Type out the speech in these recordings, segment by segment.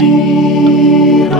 kiranya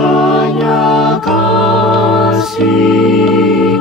kasih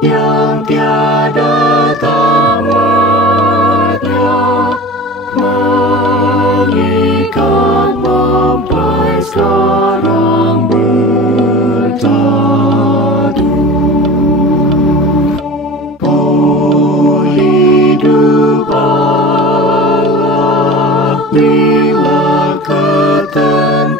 yang tiada tamatnya mengikat mempelai sekarang bertadu oh hidup Allah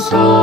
そう。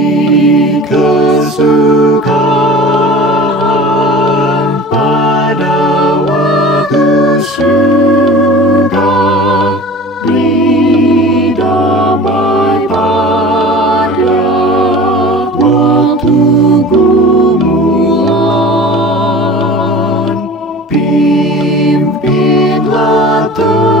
на то.